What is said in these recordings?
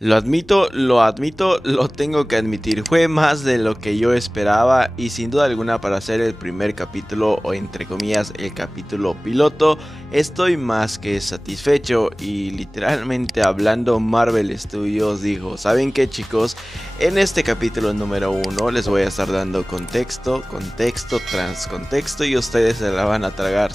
Lo admito, lo admito, lo tengo que admitir. Fue más de lo que yo esperaba y sin duda alguna para hacer el primer capítulo o entre comillas el capítulo piloto estoy más que satisfecho y literalmente hablando Marvel Studios dijo, ¿saben qué chicos? En este capítulo número uno les voy a estar dando contexto, contexto, tras contexto y ustedes se la van a tragar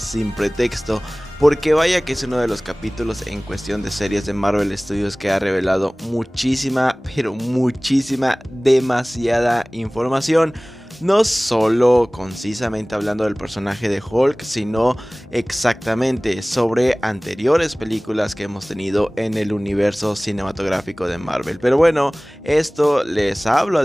sin pretexto. Porque vaya que es uno de los capítulos en cuestión de series de Marvel Studios que ha revelado muchísima, pero muchísima, demasiada información no solo concisamente hablando del personaje de Hulk, sino exactamente sobre anteriores películas que hemos tenido en el universo cinematográfico de Marvel. Pero bueno, esto les hablo a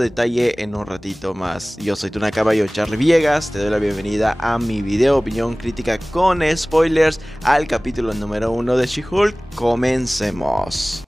detalle en un ratito más. Yo soy Tuna Caballo Charlie Viegas, te doy la bienvenida a mi video opinión crítica con spoilers al capítulo número 1 de She-Hulk. Comencemos.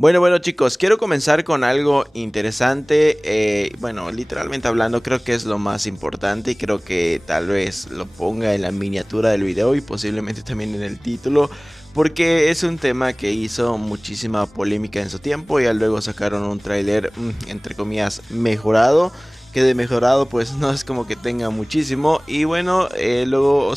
Bueno, bueno chicos, quiero comenzar con algo interesante. Eh, bueno, literalmente hablando creo que es lo más importante y creo que tal vez lo ponga en la miniatura del video y posiblemente también en el título. Porque es un tema que hizo muchísima polémica en su tiempo y luego sacaron un tráiler mm, entre comillas mejorado que de mejorado pues no es como que tenga muchísimo. Y bueno eh, luego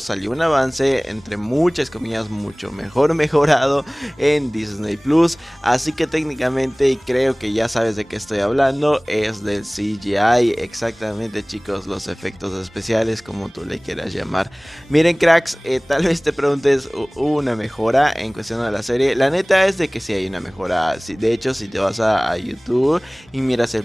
salió un avance entre muchas comillas mucho mejor mejorado en Disney Plus. Así que técnicamente y creo que ya sabes de qué estoy hablando es del CGI exactamente chicos los efectos especiales como tú le quieras llamar. Miren cracks eh, tal vez te preguntes una mejora en cuestión de la serie la neta es de que si hay una mejora de hecho si te vas a, a YouTube y miras el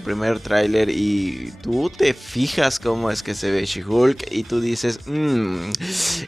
primer tráiler y tú te fijas cómo es que se ve She-Hulk y tú dices, mmm,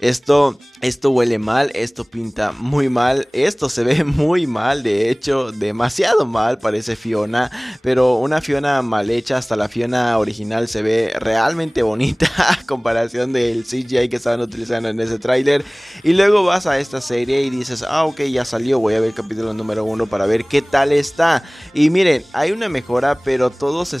esto, esto huele mal, esto pinta muy mal, esto se ve muy mal, de hecho, demasiado mal parece Fiona, pero una Fiona mal hecha, hasta la Fiona original se ve realmente bonita a comparación del CGI que estaban utilizando en ese tráiler. Y luego vas a esta serie y dices, ah, ok, ya salió, voy a ver el capítulo número uno para ver qué tal está. Y miren, hay una mejora, pero todo se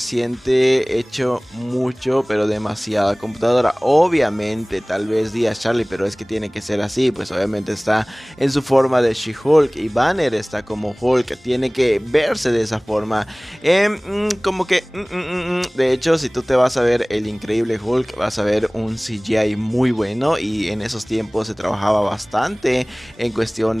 siente hecho mucho, pero demasiada computadora. Obviamente, tal vez días Charlie, pero es que tiene que ser así. Pues obviamente está en su forma de She-Hulk y Banner está como Hulk. Tiene que verse de esa forma. Em, mm, como que, mm, mm, de hecho, si tú te vas a ver el increíble Hulk, vas a ver un CGI muy bueno. Y en esos tiempos se trabajaba bastante en cuestión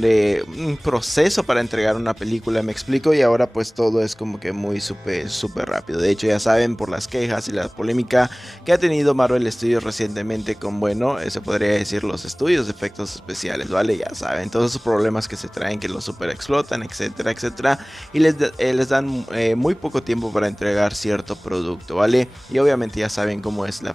de un proceso para entregar una película. Me explico. Y ahora, pues todo es como que muy súper, súper rápido. De hecho, ya saben por las quejas la polémica que ha tenido Marvel Studios recientemente con, bueno, eh, se podría decir los estudios de efectos especiales, ¿vale? Ya saben, todos esos problemas que se traen, que los super explotan, etcétera, etcétera, y les, eh, les dan eh, muy poco tiempo para entregar cierto producto, ¿vale? Y obviamente ya saben cómo es la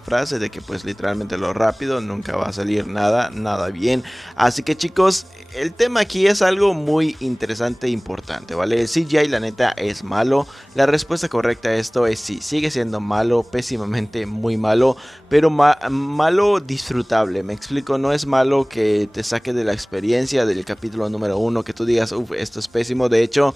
frase de que pues literalmente lo rápido nunca va a salir nada, nada bien. Así que chicos, el tema aquí es algo muy interesante e importante, ¿vale? El CGI la neta es malo, la respuesta correcta a esto es sí, sigue siendo malo, pésimamente muy malo, pero malo disfrutable. Me explico, no es malo que te saque de la experiencia del capítulo número uno, que tú digas, uff, esto es pésimo. De hecho,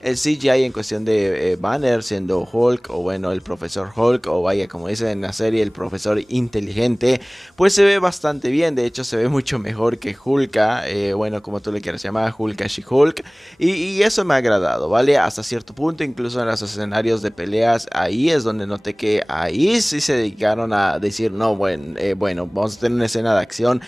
el CGI en cuestión de eh, Banner siendo Hulk, o bueno, el profesor Hulk, o vaya, como dicen en la serie, el profesor inteligente, pues se ve bastante bien. De hecho, se ve mucho mejor que Hulka, eh, bueno, como tú le quieras llamar, Hulka She-Hulk. Y, y eso me ha agradado, ¿vale? Hasta cierto punto, incluso en los escenarios de peleas, ahí es donde noté que ahí se dedicaron a decir, no, bueno, eh, bueno, vamos a tener una escena de acción,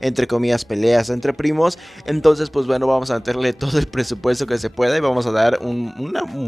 entre comillas, peleas entre primos. Entonces, pues bueno, vamos a meterle todo el presupuesto que se pueda y vamos a dar un,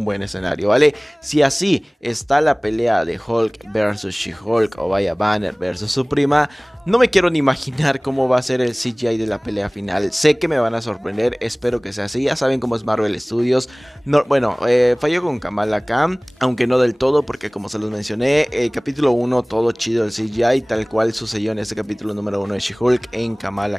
buen escenario, ¿vale? Si así está la pelea de Hulk versus She-Hulk o vaya Banner versus su prima, no me quiero ni imaginar cómo va a ser el CGI de la pelea final. Sé que me van a sorprender, espero que sea así. Ya saben cómo es Marvel Studios. No, bueno, eh, falló con Kamala Khan, aunque no del todo, porque como se los mencioné, el capítulo 1 todo chido el CGI, tal cual sucedió en este capítulo número 1 de She-Hulk en Kamala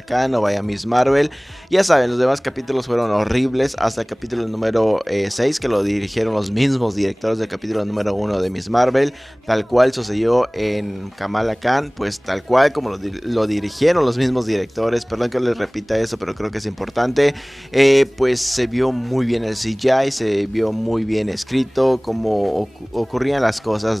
Khan o vaya Miss Marvel. Ya saben, los demás capítulos fueron horribles hasta el capítulo número 6 eh, que lo dirigieron los mismos directores del capítulo número 1 de Miss Marvel, tal cual sucedió en Kamala Khan, pues tal cual como lo dirigieron los mismos directores, perdón que les repita eso, pero creo que es importante, eh, pues se vio muy bien el CGI, se vio muy bien escrito, como ocurrían las cosas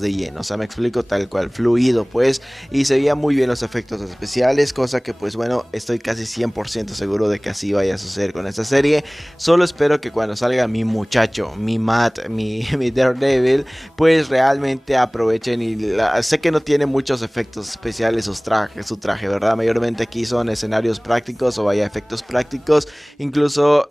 de lleno, o sea, me explico tal cual, fluido pues, y se veía muy bien los efectos especiales, cosa que pues bueno, estoy casi 100% seguro de que así vaya a suceder con esta serie. Solo espero que cuando salga mi muchacho, mi Matt, mi, mi Daredevil, pues realmente aprovechen y sé que no tiene muchos efectos especiales sus trajes, su traje, ¿verdad? Mayormente aquí son escenarios prácticos o vaya efectos prácticos, incluso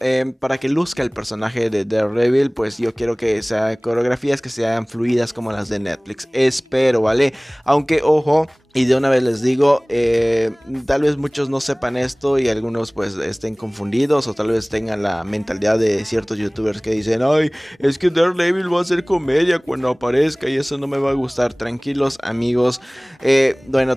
em, para que luzca el personaje de Daredevil, pues yo quiero que sean coreografías que sean fluidas como las de Netflix. Espero, ¿vale? Aunque, ojo, y de una vez les digo, eh, tal vez muchos no sepan esto y algunos pues estén confundidos o tal vez tengan la mentalidad de ciertos youtubers que dicen, ay, es que Daredevil va a ser comedia cuando aparezca y eso no me va a gustar. Tranquilos amigos, eh, bueno,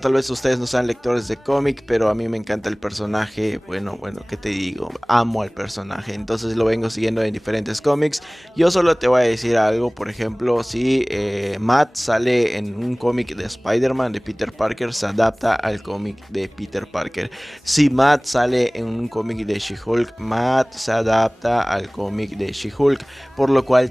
tal vez ustedes no sean lectores de cómic, pero a mí me encanta el personaje, bueno, bueno, ¿qué te digo? Amo al personaje, entonces lo vengo siguiendo en diferentes cómics. Yo solo te voy a decir algo, por ejemplo, si eh, Matt sale en un cómic de Spider-Man de Peter Parker, se adapta al cómic de Peter Parker. Si Matt sale en un cómic de She-Hulk, Matt se adapta al cómic de She-Hulk, por lo cual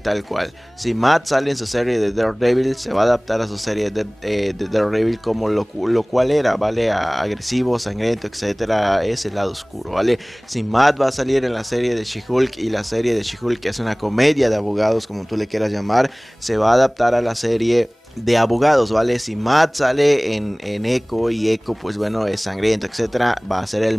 tal cual. Si Matt sale en su serie de Daredevil, se va a adaptar a su serie de, eh, Daredevil como lo, cual era, ¿vale? agresivo, sangriento, etcétera, es el lado oscuro, ¿vale? Si Matt va a salir en la serie de She-Hulk y la serie de She-Hulk es una comedia de abogados, como tú le quieras llamar, se va a adaptar a la serie de abogados, ¿vale? Si Matt sale en, en Echo y Echo, pues bueno, es sangriento, etcétera, va a ser el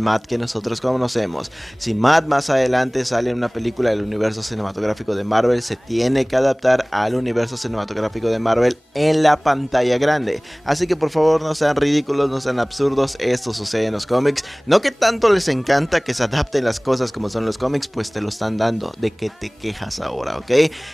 Matt que nosotros conocemos. Si Matt más adelante sale en una película del universo cinematográfico de Marvel, se tiene que adaptar al universo cinematográfico de Marvel en la pantalla grande. Así que por favor, no sean ridículos, no sean absurdos, esto sucede en los cómics. No que tanto les encanta que se adapten las cosas como son los cómics, pues te lo están dando. De que te quejas ahora, ¿ok?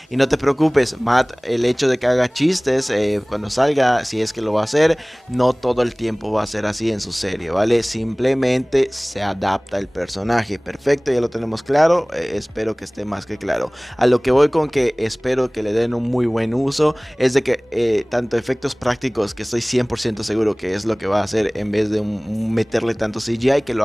Y no te preocupes, Matt, el hecho de que haga chistes. Eh, cuando salga, si es que lo va a hacer, no todo el tiempo va a ser así en su serie, ¿vale? Simplemente se adapta el personaje. Perfecto, ya lo tenemos claro. Eh, espero que esté más que claro. A lo que voy con que espero que le den un muy buen uso es de que eh, tanto efectos prácticos, que estoy 100% seguro que es lo que va a hacer en vez de meterle tanto CGI, que lo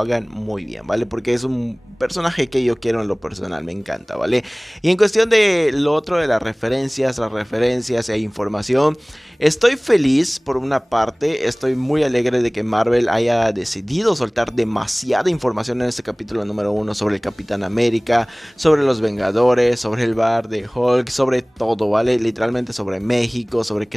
hagan muy bien, ¿vale? Porque es un personaje que yo quiero en lo personal, me encanta, ¿vale? Y en cuestión de lo otro de las referencias, las referencias e información, Estoy feliz por una parte, estoy muy alegre de que Marvel haya decidido soltar demasiada información en este capítulo número uno sobre el Capitán América, sobre los Vengadores, sobre el bar de Hulk, sobre todo, ¿vale? Literalmente sobre México, sobre qué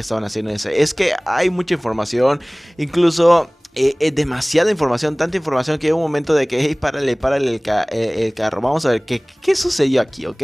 estaban haciendo en ese. Es que hay mucha información, incluso eh, eh, demasiada información, tanta información que hay un momento de que, hey, párale, párale eh, el, carro, vamos a ver qué, qué, sucedió aquí, ¿ok?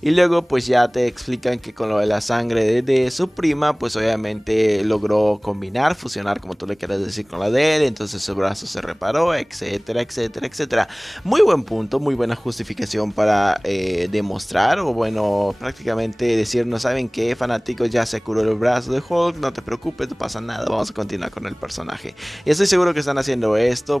Y luego pues ya te explican que con lo de la sangre de, su prima, pues obviamente logró combinar, fusionar, como tú le quieras decir, con la de él, entonces su brazo se reparó, etcétera, etcétera, etcétera. Muy buen punto, muy buena justificación para demostrar, o bueno, prácticamente decir, no saben qué, fanáticos, ya se curó el brazo de Hulk, no te preocupes, no pasa nada, vamos a continuar con el personaje. Y estoy seguro que están haciendo esto,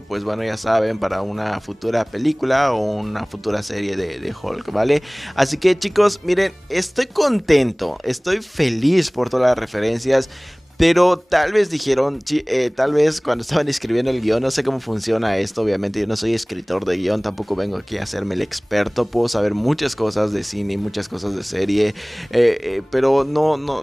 pues bueno, ya saben, para una futura película o una futura serie de, Hulk, ¿vale? Así que chicos, miren, estoy contento, estoy feliz por todas las referencias. Pero tal vez dijeron, eh, tal vez cuando estaban escribiendo el guion, no sé cómo funciona esto, obviamente yo no soy escritor de guion, tampoco vengo aquí a hacerme el experto, puedo saber muchas cosas de cine muchas cosas de serie, eh, eh, pero no, no,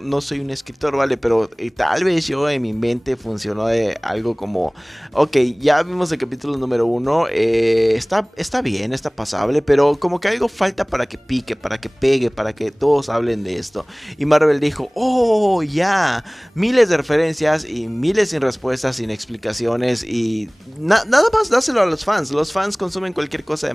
no soy un escritor, ¿vale? Pero tal vez yo en mi mente funcionó de algo como, ok, ya vimos el capítulo número uno, está, está bien, está pasable, pero como que algo falta para que pique, para que pegue, para que todos hablen de esto. Y Marvel dijo, oh, ya, miles de referencias y miles sin respuestas, sin explicaciones y nada más dáselo a los fans. Los fans consumen cualquier cosa de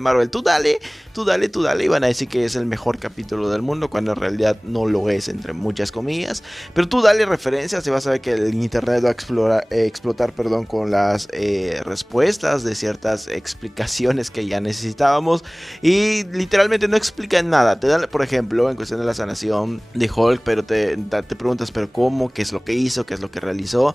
Marvel. Tú dale, tú dale, tú dale y van a decir que es el mejor capítulo del mundo cuando en realidad no lo es, entre muchas comillas. Pero tú dale referencias y vas a ver que el internet va a explorar, eh, explotar perdón, con las eh, respuestas de ciertas explicaciones que ya necesitábamos y literalmente no explican nada. Te dan, por ejemplo, en cuestión de la sanación de Hulk, pero te, te preguntas, pero ¿cómo? ¿Qué es lo que hizo? Qué es lo que realizó.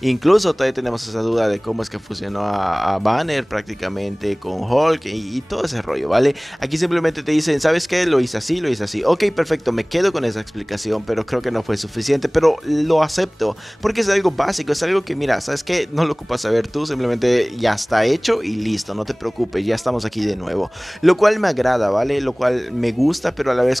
Incluso todavía tenemos esa duda de cómo es que fusionó a, Banner prácticamente con Hulk y, todo ese rollo, ¿vale? Aquí simplemente te dicen, ¿sabes qué? Lo hice así, lo hice así. Ok, perfecto, me quedo con esa explicación, pero creo que no fue suficiente, pero lo acepto, porque es algo básico, es algo que, mira, ¿sabes qué? No lo ocupas saber tú, simplemente ya está hecho y listo, no te preocupes, ya estamos aquí de nuevo. Lo cual me agrada, ¿vale? Lo cual me gusta, pero a la vez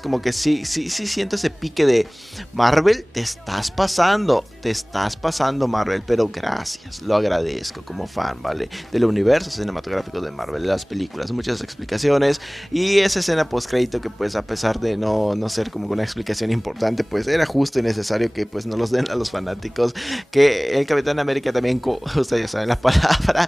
como que sí, sí, sí siento ese pique de Marvel, te estás pasando, te estás estás pasando Marvel, pero gracias, lo agradezco como fan, ¿vale? Del universo cinematográfico de Marvel, de las películas, muchas explicaciones y esa escena post crédito que pues a pesar de no, no ser como una explicación importante, pues era justo y necesario que pues no los den a los fanáticos, que el Capitán América también, ustedes ya saben la palabra,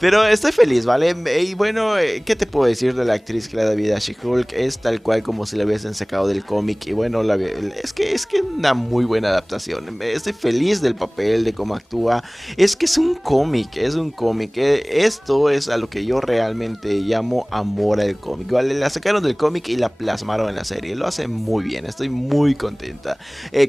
pero estoy feliz, ¿vale? Y bueno, ¿qué te puedo decir de la actriz que le da vida a She-Hulk? Es tal cual como si la hubiesen sacado del cómic y bueno, la, es que es que una muy buena adaptación. Estoy feliz del papel, de cómo actúa. Es que es un cómic, es un cómic. Eh, esto es a lo que yo realmente llamo amor al cómic. ¿vale? La sacaron del cómic y la plasmaron en la serie. Lo hace muy bien, estoy muy contenta. Eh,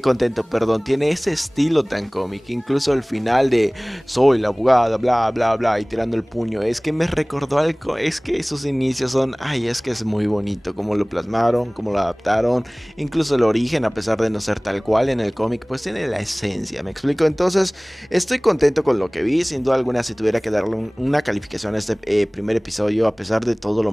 contento, perdón. Tiene ese estilo tan cómic. Incluso el final de soy la abogada, bla, bla, bla, y tirando el puño. Es que me recordó al... Es que esos inicios son... Ay, es que es muy bonito. Como lo plasmaron, como lo adaptaron. Incluso el origen, a pesar de no ser tal cual en el cómic, pues tiene la esencia. ¿Me explico? Entonces, estoy contento con lo que vi. Sin duda alguna, si tuviera que darle una calificación a este eh, primer episodio, a pesar de todo lo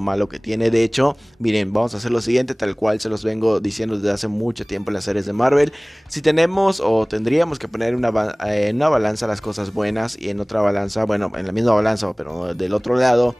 malo que tiene. De hecho, miren, vamos a hacer lo siguiente, tal cual se los vengo diciendo desde hace mucho tiempo en las series de Marvel. Si tenemos o tendríamos que poner una, eh, en una balanza las cosas buenas y en otra balanza, bueno, en la misma balanza, pero del otro lado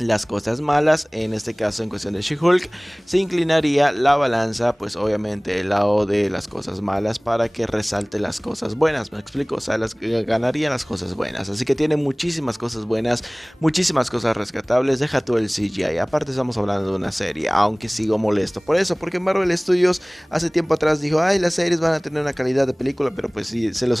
las cosas malas, en este caso en cuestión de She-Hulk, se inclinaría la balanza, pues obviamente el lado de las cosas malas para que resalte las cosas buenas, me explico, o sea, las, ganaría las cosas buenas, así que tiene muchísimas cosas buenas, muchísimas cosas rescatables, deja todo el CGI, aparte estamos hablando de una serie, aunque sigo molesto por eso, porque Marvel Studios hace tiempo atrás dijo, ay, las series van a tener una calidad de película, pero pues sí, se les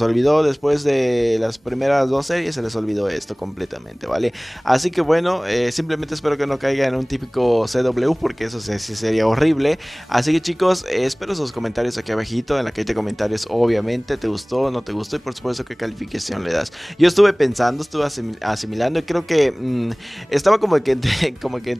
olvidó. Después de las primeras dos series, se les olvidó esto completamente, ¿vale? Así que bueno, eh, simplemente Simplemente espero que no caiga en un típico CW porque eso sí, sería horrible. Así que chicos, espero sus comentarios aquí abajito en la caja de comentarios. Obviamente, ¿te gustó no te gustó? Y por supuesto, ¿qué calificación le das? Yo estuve pensando, estuve asimilando y creo que mm, estaba como que... Como que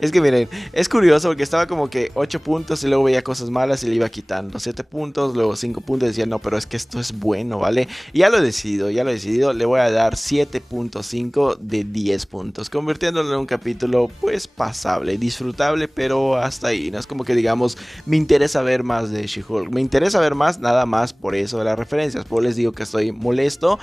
es que miren, es curioso porque estaba como que 8 puntos y luego veía cosas malas y le iba quitando 7 puntos, luego 5 puntos y decía, no, pero es que esto es bueno, ¿vale? Ya lo he decidido, ya lo he decidido, le voy a dar 7.5 de 10 puntos, convirtiendo en un capítulo pues pasable, disfrutable, pero hasta ahí. No es como que digamos, me interesa ver más de She-Hulk. Me interesa ver más, nada más por eso de las referencias. Pues les digo que estoy molesto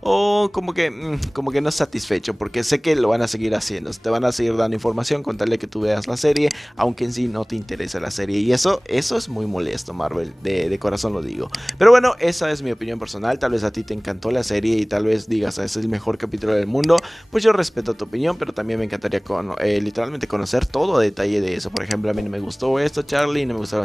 o como que, mm, como que no satisfecho, porque sé que lo van a seguir haciendo. Te van a seguir dando información, contarle que tú veas la serie, aunque en sí no te interesa la serie. Y eso, eso es muy molesto, Marvel, de, de corazón lo digo. Pero bueno, esa es mi opinión personal. Tal vez a ti te encantó la serie y tal vez digas, ese es el mejor capítulo del mundo. Pues yo respeto tu opinión, pero también me encanta encantaría con, eh, literalmente conocer todo detalle de eso. Por ejemplo, a mí no me gustó esto, Charlie, no me gustaron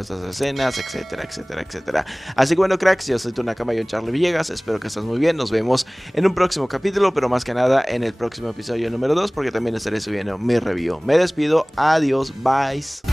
estas escenas, etcétera, etcétera, etcétera. Así que bueno, cracks, yo soy tu Nakama, yo Charlie Villegas. Espero que estés muy bien. Nos vemos en un próximo capítulo, pero más que nada en el próximo episodio número 2, porque también estaré subiendo mi review. Me despido, adiós, bye.